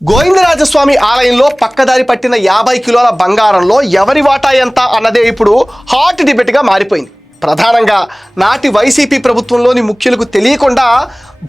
గోవిందరాజస్వామి ఆలయంలో పక్కదారి పట్టిన యాభై కిలోల బంగారంలో ఎవరి వాటా ఎంత అన్నదే ఇప్పుడు హాట్ డిబేట్గా మారిపోయింది. ప్రధానంగా నాటి వైసీపీ ప్రభుత్వంలోని ముఖ్యులకు తెలియకుండా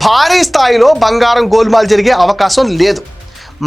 భారీ స్థాయిలో బంగారం గోల్మాల్ జరిగే అవకాశం లేదు.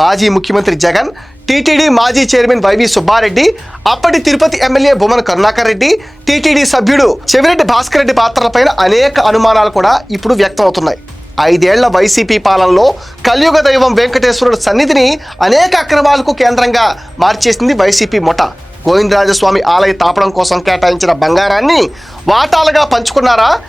మాజీ ముఖ్యమంత్రి జగన్ టీటీడీ మాజీ చైర్మన్ వైవి సుబ్బారెడ్డి అప్పటి తిరుపతి ఎమ్మెల్యే బొమ్మన కరుణాకర్ రెడ్డి టీటీడీ సభ్యుడు చెవిరెడ్డి భాస్కర్ రెడ్డి పాత్రలపైన అనేక అనుమానాలు కూడా ఇప్పుడు వ్యక్తం అవుతున్నాయి ఐదేళ్ళ వైసీపీ పాలనలో కలియుగ దైవం వెంకటేశ్వరుడు సన్నిధిని అనేక అక్రమాలకు కేంద్రంగా మార్చేసింది వైసీపీ ముఠ. గోవిందరాజస్వామి ఆలయ తాపడం కోసం కేటాయించిన బంగారాన్ని వాటాలుగా పంచుకున్నారా?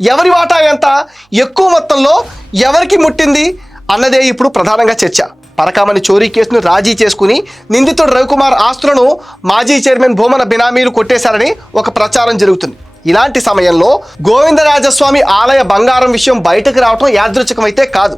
ఎవరి వాటా ఎంత? ఎక్కువ మొత్తంలో ఎవరికి ముట్టింది? అన్నదే ఇప్పుడు ప్రధానంగా చర్చ. పరకామని చోరీ కేసును రాజీ చేసుకుని నిందితుడు రవికుమార్ ఆస్తులను మాజీ చైర్మన్ భూమన బినామీలు కొట్టేశారని ఒక ప్రచారం జరుగుతుంది. ఇలాంటి సమయంలో గోవిందరాజస్వామి ఆలయ బంగారం విషయం బయటకు రావటం యాదృచ్ఛికమైతే కాదు.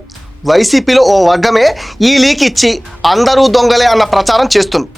వైసీపీలో ఓ వర్గమే ఈ లీక్ ఇచ్చి అందరూ దొంగలే అన్న ప్రచారం చేస్తుంది.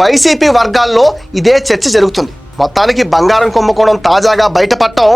వైసీపీ వర్గాల్లో ఇదే చర్చ జరుగుతుంది. మొత్తానికి బంగారం కుంభకోణం తాజాగా బయటపడటం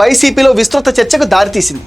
వైసీపీలో విస్తృత చర్చకు దారితీసింది.